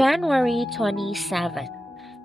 January 27.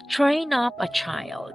Train up a child.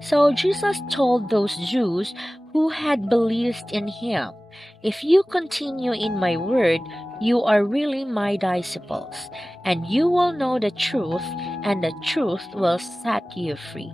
So Jesus told those Jews who had believed in him, If you continue in my word, you are really my disciples, and you will know the truth, and the truth will set you free.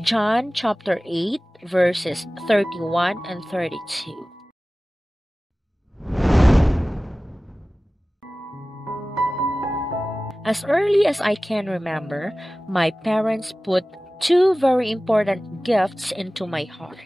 John chapter 8, verses 31 and 32. As early as I can remember, my parents put two very important gifts into my heart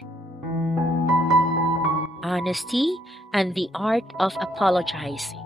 honesty and the art of apologizing.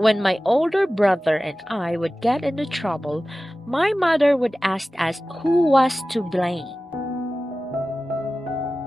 When my older brother and I would get into trouble, my mother would ask us who was to blame.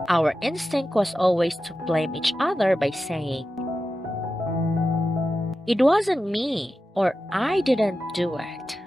Our instinct was always to blame each other by saying, It wasn't me, or I didn't do it.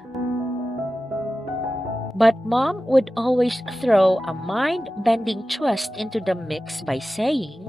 But mom would always throw a mind bending twist into the mix by saying,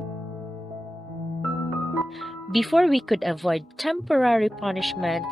before we could avoid temporary punishment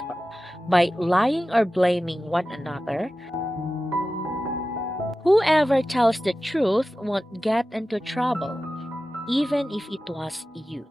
by lying or blaming one another, whoever tells the truth won't get into trouble, even if it was you.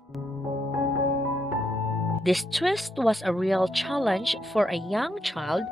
This twist was a real challenge for a young child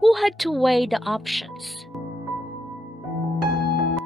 who had to weigh the options.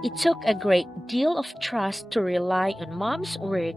It took a great deal of trust to rely on mom's word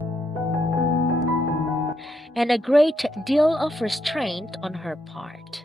and a great deal of restraint on her part.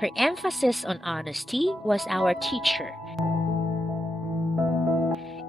Her emphasis on honesty was our teacher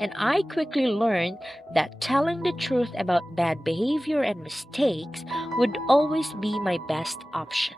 and I quickly learned that telling the truth about bad behavior and mistakes would always be my best option.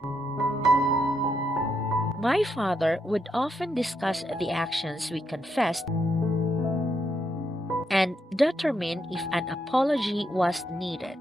My father would often discuss the actions we confessed and determine if an apology was needed.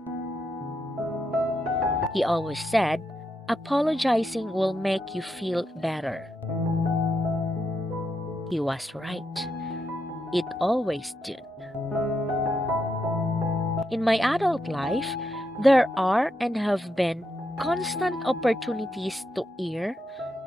He always said, Apologizing will make you feel better. He was right. It always did. In my adult life, there are and have been constant opportunities to err,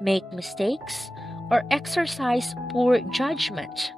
make mistakes, or exercise poor judgment,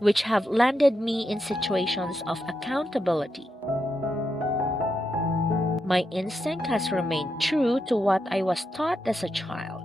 which have landed me in situations of accountability. My instinct has remained true to what I was taught as a child.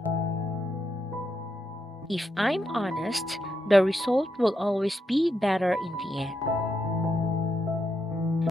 If I'm honest, the result will always be better in the end.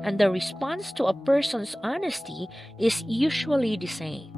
And the response to a person's honesty is usually the same.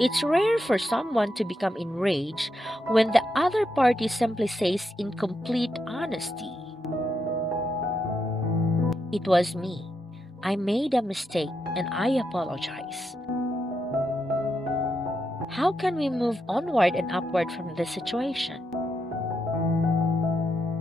It's rare for someone to become enraged when the other party simply says in complete honesty. It was me. I made a mistake and I apologize. How can we move onward and upward from this situation?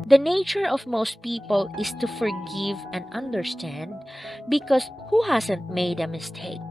The nature of most people is to forgive and understand because who hasn't made a mistake?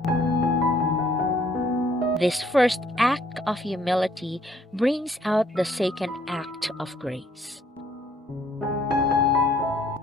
This first act of humility brings out the second act of grace.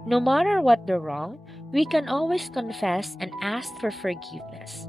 No matter what the wrong, we can always confess and ask for forgiveness.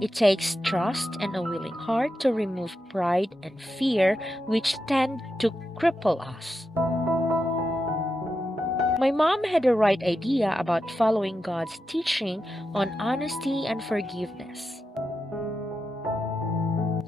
It takes trust and a willing heart to remove pride and fear which tend to cripple us. My mom had the right idea about following God's teaching on honesty and forgiveness.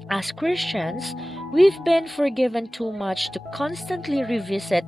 As Christians, we've been forgiven too much to constantly revisit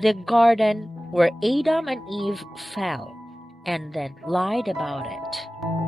the garden where Adam and Eve fell and then lied about it.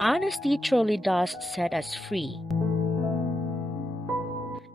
Honesty truly does set us free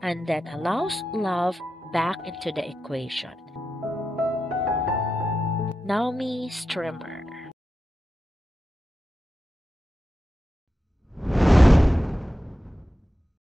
and then allows love back into the equation. Naomi Strimmer